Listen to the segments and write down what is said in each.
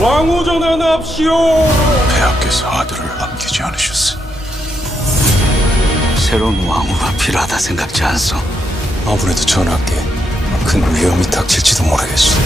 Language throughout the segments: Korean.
왕후 전환합시오. 폐하께서 아들을 남기지 않으셨으니 새로운 왕후가 필요하다 생각지 않소? 아무래도 전하께 큰 위험이 닥칠지도 모르겠소.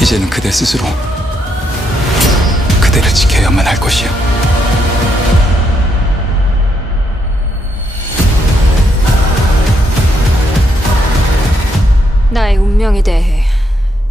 이제는 그대 스스로 그대를 지켜야만 할 것이야. 나의 운명에 대해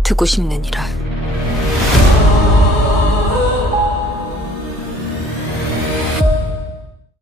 듣고 싶느니라.